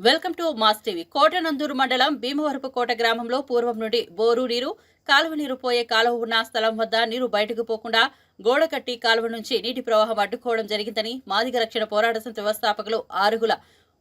Welcome to Mass TV. Kotananduru మండలం భీమవరపు కోట గ్రామంలో పూర్వం నుండి బోరు నీరు కాలువ నీరు పోయే కాలువ ఉన్న స్థలం వద్ద నీరు బయటకు పోకుండా గోడ కట్టి కాలువ నుంచి నీటి ప్రవాహం అడ్డుకోవడం జరిగిందని మాదిగ రక్షణ పోరాట సంస్థ వ్యవస్థాపకులు ఆరుగుల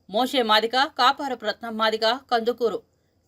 మోషే మాదిక కాపారపు రత్నం మాదిక కందుకూరు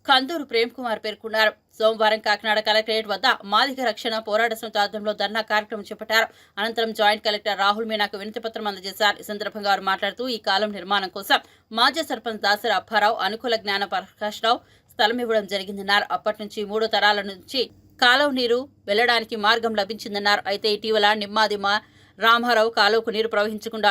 కందూరు ప్రేమ్ కుమార్ పేర్కొన్నారు. సోమవారం కాకినాడ కలెక్టరేట్ వద్ద మాదిగ రక్షణ పోరాట సమితి ఆధ్వర్యంలో ధర్నా కార్యక్రమం చేపట్టారు. అనంతరం జాయింట్ కలెక్టర్ రాహుల్ మీనాకు వినతి పత్రం అందజేశారు. ఈ సందర్భంగా వారు మాట్లాడుతూ ఈ కాలం నిర్మాణం కోసం మాజీ సర్పంచ్ దాసరి అప్పారావు అనుకూల జ్ఞాన ప్రకాష్ రావు స్థలం ఇవ్వడం జరిగిందన్నారు. అప్పటి నుంచి మూడు తరాల నుంచి కాలువ నీరు వెళ్ళడానికి మార్గం లభించిందన్నారు. అయితే ఇటీవల నిమ్మాది మా రామారావు కాలువకు నీరు ప్రవహించకుండా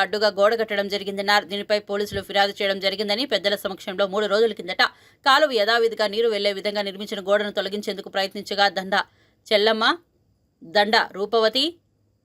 అడ్డుగా గోడ కట్టడం జరిగిందన్నారు. దీనిపై పోలీసులు ఫిర్యాదు చేయడం జరిగిందని పెద్దల సమక్షంలో మూడు రోజుల కిందట కాలువ యథావిధిగా నీరు వెళ్ళే విధంగా నిర్మించిన గోడను తొలగించేందుకు ప్రయత్నించగా దండ చెల్లమ్మ దండ రూపవతి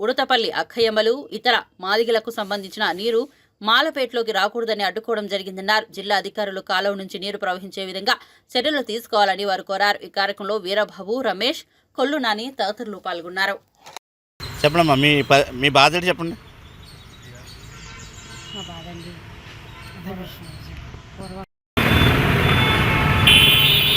ఉడతపల్లి అక్కయ్యమ్మలు ఇతర మాదిగలకు సంబంధించిన నీరు మాలపేటలోకి రాకూడదని అడ్డుకోవడం జరిగిందన్నారు. జిల్లా అధికారులు కాలువ నుంచి నీరు ప్రవహించే విధంగా చర్యలు తీసుకోవాలని వారు కోరారు. ఈ కార్యక్రమంలో వీరబాబు రమేష్ కొల్లు నాని తదితరులు పాల్గొన్నారు. చెప్పండమ్మా మీ మీ బాధ చెప్పండి. మా బాధ అండి అదే విషయం పూర్వ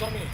ఓకేనా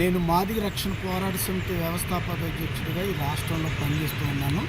నేను మాదిగ రక్షణ పోరాట సమితి వ్యవస్థాపక అధ్యక్షుడిగా ఈ రాష్ట్రంలో పనిచేస్తూ ఉన్నాను.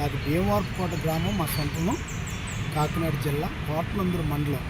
నాకు భీమవరపుకోట గ్రామం మా సొంతము కాకినాడ జిల్లా కోట్లందరు మండలం.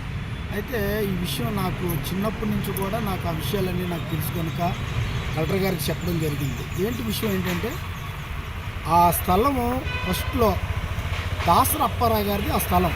అయితే ఈ విషయం నాకు చిన్నప్పటి నుంచి కూడా నాకు ఆ విషయాలన్నీ నాకు తెలుసు కనుక కలెక్టర్ గారికి చెప్పడం జరిగింది. ఏంటి విషయం ఏంటంటే ఆ స్థలము ఫస్ట్లో దాసర అప్పారావు గారిది ఆ స్థలం.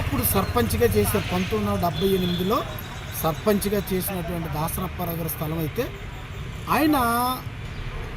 అప్పుడు సర్పంచ్గా చేసిన పంతొమ్మిది వందల డెబ్బై ఎనిమిదిలో సర్పంచ్గా చేసినటువంటి దాసరప్పారావు గారి స్థలం అయితే ఆయన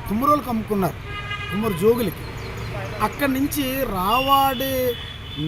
కుమ్మరోళ్ళకి అమ్ముకున్నారు కుమ్మరు జోగులకి. అక్కడి నుంచి రావాడి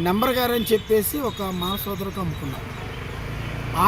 నెంబర్ గారు అని చెప్పేసి ఒక మా సోదరుకు అమ్ముకున్నారు.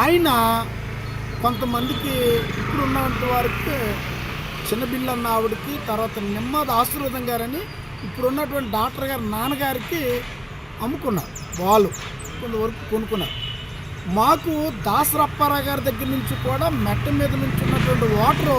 ఆయన కొంతమందికి ఇప్పుడు ఉన్నటువంటి వారికి చిన్న బిల్లు అన్న ఆవిడకి తర్వాత నిమ్మది ఆశీర్వదం గారని ఇప్పుడు ఉన్నటువంటి డాక్టర్ గారి నాన్నగారికి అమ్ముకున్నారు. వాళ్ళు కొంతవరకు కొనుక్కున్నారు. మాకు దాసరప్పారావు గారి దగ్గర నుంచి కూడా మెట్ట మీద నుంచి ఉన్నటువంటి వాటరు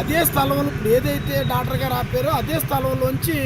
అదే స్థలంలో ఇప్పుడు ఏదైతే డాక్టర్ గారు ఆపారో అదే స్థలంలోంచి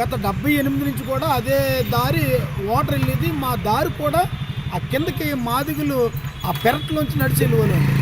గత డెబ్బై ఎనిమిది నుంచి కూడా అదే దారి వాటర్ వెళ్ళేది. మా దారి కూడా ఆ కిందకి మాదిగులు ఆ పెరట్లోంచి నడిచి వెళ్ళిపోలేదు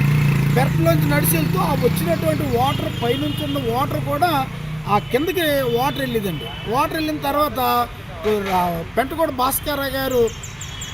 పెరట్లోంచి నడిచి వెళ్తూ ఆ వచ్చినటువంటి వాటర్ పైనుంచి ఉన్న వాటర్ కూడా ఆ కిందకి వాటర్ వెళ్ళిందండి. వాటర్ వెళ్ళిన తర్వాత పెంటకోట భాస్కర్ గారు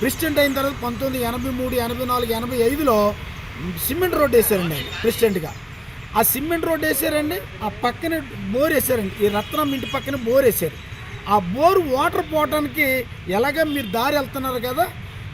ప్రెసిడెంట్ అయిన తర్వాత పంతొమ్మిది ఎనభై మూడు ఎనభై నాలుగు ఎనభై ఐదులో సిమెంట్ రోడ్ వేశారండి ఆయన ప్రెసిడెంట్గా. ఆ సిమెంట్ రోడ్ వేసారండి ఆ పక్కనే బోర్ వేసారండి ఈ రత్నం ఇంటి పక్కన బోర్ వేశారు. ఆ బోర్ వాటర్ పోవటానికి ఎలాగ మీరు దారి వెళ్తున్నారు కదా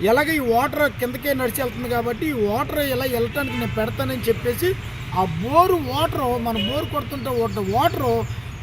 ఎలాగ ఈ వాటర్ కిందకే నడిచి వెళ్తుంది కాబట్టి ఈ వాటర్ ఇలా వెళ్ళటానికి నేను పెడతానని చెప్పేసి ఆ బోరు వాటర్ మన బోర్ కొడుతుంటే వాటర్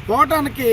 పోవటానికి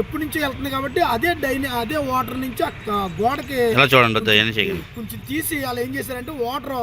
ఎప్పటి నుంచో వెళ్తుంది కాబట్టి అదే డైని అదే వాటర్ నుంచి ఆ గోడకి చూడండి కొంచెం తీసి వాళ్ళు ఏం చేశారంటే వాటర్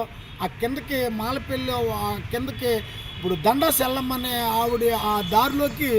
ఆ కిందకి మాలపల్లి ఆ కిందకి ఇప్పుడు దండా సెల్లమ్మ అనే ఆవిడ ఆ దారిలోకి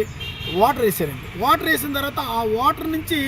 వాటర్ వేసారండి. వాటర్ వేసిన తర్వాత ఆ వాటర్ నుంచి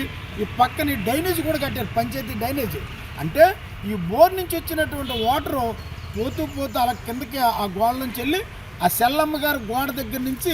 ఈ పక్కన డ్రైనేజ్ కూడా కట్టారు పంచాయతీ డ్రైనేజ్. అంటే ఈ బోర్ నుంచి వచ్చినటువంటి వాటర్ పోతూ పోతూ అలా కిందకి ఆ గోడ నుంచి వెళ్ళి ఆ సెల్లమ్మ గారి గోడ దగ్గర నుంచి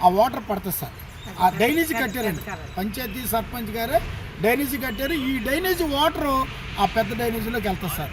ఆ వాటర్ పడుతుంది సార్. ఆ డ్రైనేజ్ కట్టారండి. పంచాయతీ సర్పంచ్ గారే డ్రైనేజ్ కట్టారు. ఈ డ్రైనేజ్ వాటర్ ఆ పెద్ద డ్రైనేజీలోకి వెళ్తుంది సార్.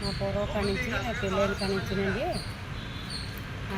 మా పూర్వ కాడి నుంచి నా పెళ్ళైన కాడి నుంచినండి ఆ,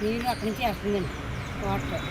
నీళ్ళు అక్కడి నుంచి వస్తుందండి వాటర్.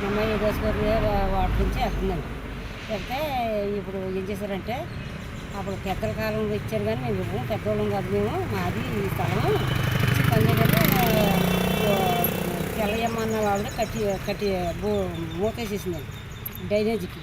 నిమ్మ యోగేశ్వరి వాటర్ నుంచి వస్తుందండి వెళ్తే ఇప్పుడు ఏం చేశారంటే అప్పుడు పెద్దల కాలంలో ఇచ్చారు కానీ మేము ఇవ్వము పెద్దవాళ్ళం కాదు మేము మాది ఈ స్థలం. ఇచ్చి పని కానీ తెల్లయమ్మ అన్న వాళ్ళని కట్టి కట్టి బో మూతేసేసిందండి డ్రైనేజీకి.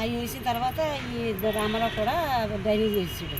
అవి వేసిన తర్వాత ఈ రామారావు కూడా డ్రైనేజ్ వేసాడు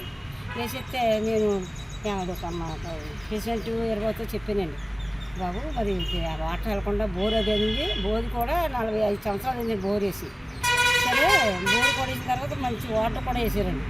వేసేస్తే నేను ఏమదో ప్రెసిడెంట్ ఇరవైతో చెప్పానండి. బాబు మరి వాటర్ వెళ్ళకుండా బోర్ అది అయింది బోర్ కూడా నలభై ఐదు సంవత్సరాలు అయింది బోర్ వేసి. సరే బోర్ కూడా వేసిన తర్వాత మంచి వాటర్ కూడా వేసారండి.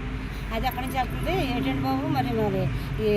అది అక్కడి నుంచి వెళ్తుంది? ఏంటంటే బాబు? మరి మరి ఈ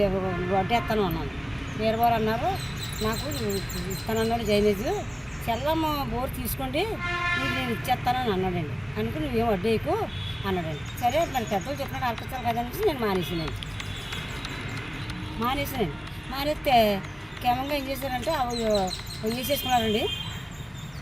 వడ్డేస్తాను అన్నాను. వేరే వారు అన్నారు నాకు ఇస్తానన్నాడు జైనేజ్ చెల్లమ్మ బోర్ తీసుకోండి నీకు నేను ఇచ్చేస్తానని అన్నాడండి. అనుకుని నువ్వేం వడ్డేయకు అన్నాడండి. సరే మరి పెద్దలు చెప్పినట్టు అర్పించాలి కదనేసి నేను మానేసానండి మానేసానండి మానేస్తే క్రమంగా ఏం చేశారంటే అవి వేసేసుకున్నారండి.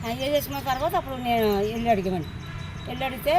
అవి వేసేసుకున్న తర్వాత అప్పుడు నేను వెళ్ళి అడిగామండి. వెళ్ళి అడిగితే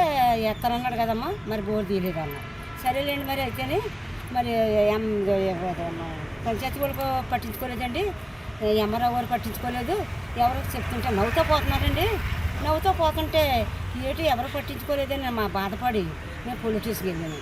ఎత్తనన్నాడు కదమ్మా మరి బోర్ తీయలేదు అన్న సరేలేండి మరి అయితేనే మరి ఎం- పంచాయతీ వాళ్ళకు పట్టించుకోలేదండి. ఎంఆర్ఓ గారు పట్టించుకోలేదు. ఎవరో చెప్తుంటే నవ్వుతూ పోతున్నారండి. నవ్వుతూ పోతుంటే ఏటి ఎవరు పట్టించుకోలేదని మా బాధపడి నేను పోలీస్ స్టేషన్కి వెళ్ళాను.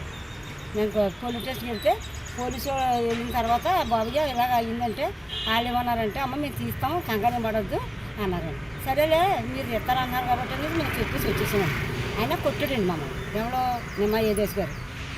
నేను పోలీస్ స్టేషన్కి వెళ్తే పోలీసు వెళ్ళిన తర్వాత బాబుయ్య ఇలాగ అయ్యిందంటే వాళ్ళు ఏమన్నారంటే అమ్మ మేము తీస్తాము కంగారు పడద్దు అన్నారండి. సరేలే మీరు ఇస్తారన్నారు కాబట్టి అనేది మేము చెప్పేసి వచ్చేసామండి ఆయన కొట్టాడండి మమ్మల్ని. ఎవడో నిమ్మ ఏదేశ్ గారు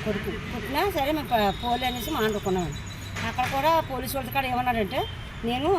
కొడుకు. కొట్టినా సరే మేము పోలే అనేసి మాట్లాడుకున్నామండి అక్కడ కూడా పోలీసు వాళ్ళ కాడ ఏమన్నాడంటే నేను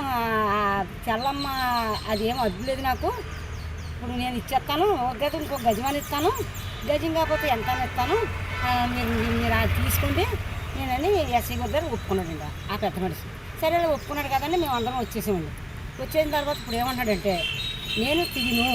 తెల్లమ్మ అది ఏం అదేం అడ్డులేదు నాకు. ఇప్పుడు నేను ఇచ్చేస్తాను. ఒక గజం ఇంకో గజమాని ఇస్తాను. గజం కాకపోతే ఎంత ఇస్తాను. మీరు మీరు- అది తీసుకోండి నేనని ఎస్ఐ గారు ఒప్పుకున్నాడు ఒప్పుకున్నాడండి ఆ పెద్ద మనిషి. సరే ఒప్పుకున్నాడు కదండి. మేము అందరం వచ్చేసామండి. వచ్చేసిన తర్వాత ఇప్పుడు ఏమంటాడంటే నేను తీను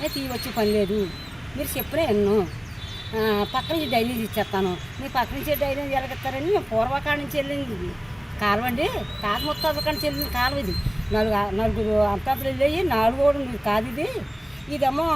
నేను తీయ వచ్చే పని లేదు. మీరు చెప్పిన ఎన్ను. పక్క నుంచి డైలీ ఇచ్చేస్తాను. మీరు పక్క నుంచి డైలీ ఎలాగిస్తారని నేను పూర్వకాడ నుంచి వెళ్ళింది కాలువ అండి తాత ముత్తాత కాడ నుంచి వెళ్ళిన కాలువ ఇది. నలుగు నలుగురు అంతస్తులు వెళ్ళి నాలుగు కూడా మీరు కాదు ఇది. ఇదేమో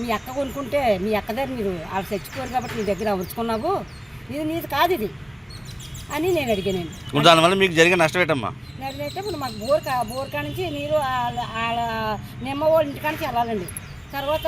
మీ అక్క కొనుక్కుంటే మీ అక్క దగ్గర మీరు వాళ్ళు చచ్చిపోరు కాబట్టి నీ దగ్గర ఉంచుకున్నావు. ఇది నీది కాదు ఇది. అని నేను ఇప్పుడు దానివల్ల మీకు జరిగే నష్టం ఏంటమ్మా? ఇప్పుడు మాకు బోర్ కా బోర్ కా నుంచి నీరు వాళ్ళ నిమ్మ వాళ్ళ ఇంటికాడ నుంచి వెళ్ళాలండి. తర్వాత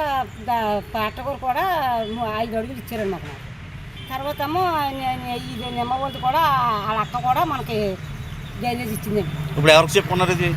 దా- పట్టకూర కూడా ఐదు అడుగులు ఇచ్చారండి మాకు నాకు. తర్వాత ఏమో ఇది నిమ్మ వాళ్ళది కూడా వాళ్ళ అక్క కూడా మనకి డ్రైనేజ్ ఇచ్చిందండి. ఇప్పుడు ఎవరికి చెప్పుకున్నారు ఇది?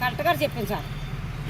కలెక్టర్ గారు చెప్పింది సార్.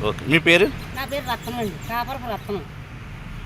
ఓకే. మీ పేరు? నా పేరు రత్నం అండి. కాపరపు రత్నం.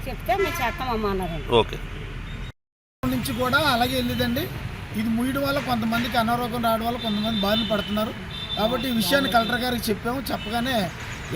చెప్తే మేము చేస్తామమ్మా అన్నారండి ఓకే. నుంచి కూడా అలాగే వెళ్ళిందండి. ఇది ముయ్యడం వల్ల కొంతమందికి అనారోగ్యం రావడం వల్ల కొంతమంది బారిన పడుతున్నారు. కాబట్టి ఈ విషయాన్ని కలెక్టర్ గారికి చెప్పాము. చెప్పగానే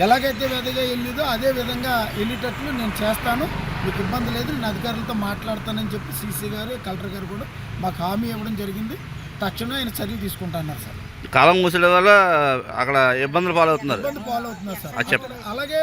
ఎలాగైతే విధంగా వెళ్ళిందో అదే విధంగా వెళ్ళేటట్లు నేను చేస్తాను. మీకు ఇబ్బంది లేదు నేను అధికారులతో మాట్లాడతానని చెప్పి సీసీ గారు కలెక్టర్ గారు కూడా మాకు హామీ ఇవ్వడం జరిగింది. తక్షణం ఆయన చర్యలు తీసుకుంటున్నారు సార్. కాలం మూసే వల్ల అక్కడ ఇబ్బందులు పాలవుతున్నారు. ఇబ్బంది పాలవుతున్నారు సార్. అలాగే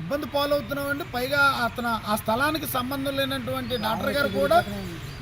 ఇబ్బంది పాలవుతున్నాం అంటే పైగా అతను ఆ స్థలానికి సంబంధం లేనటువంటి డాక్టర్ గారు కూడా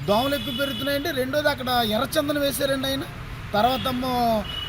దోమలు ఎక్కువ పెరుగుతున్నాయండి. రెండోది అక్కడ ఎర్రచందనం వేశారండి ఆయన. తర్వాత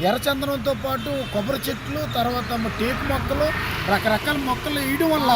ఎర్రచందనంతో పాటు కొబ్బరి చెట్లు తర్వాత టేకు మొక్కలు రకరకాల మొక్కలు వేయడం వల్ల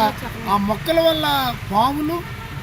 ఆ మొక్కల వల్ల పాములు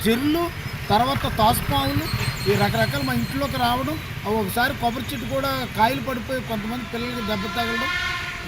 జెర్లు తర్వాత తాసుపాములు ఈ రకరకాల మా ఇంట్లోకి రావడం ఒకసారి కొబ్బరి చెట్టు కూడా కాయలు పడిపోయి కొంతమంది పిల్లలకి దెబ్బ తగలడం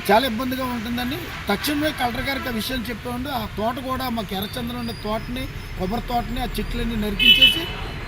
చాలా ఇబ్బందిగా ఉంటుందని తక్షణమే కలెక్టర్ గారికి ఆ విషయం చెప్పామండి ఆ తోట కూడా మాకు ఎర్రచందనం ఉండే తోటని కొబ్బరి తోటని ఆ చెట్లన్నీ నరికించేసి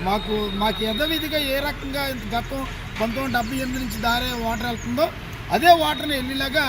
మాకు మాకు యథావిధిగా ఏ రకంగా ఇంత గతం పంతొమ్మిది డెబ్బై ఎనిమిది నుంచి దారే వాటర్ వెళ్తుందో అదే వాటర్ని వెళ్ళేలాగా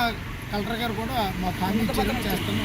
కలెక్టర్ గారు కూడా మాకు హామీ ఇచ్చారు చేస్తాను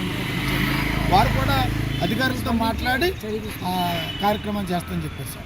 వారు కూడా అధికారులతో మాట్లాడి ఆ కార్యక్రమం చేస్తామని చెప్పేసి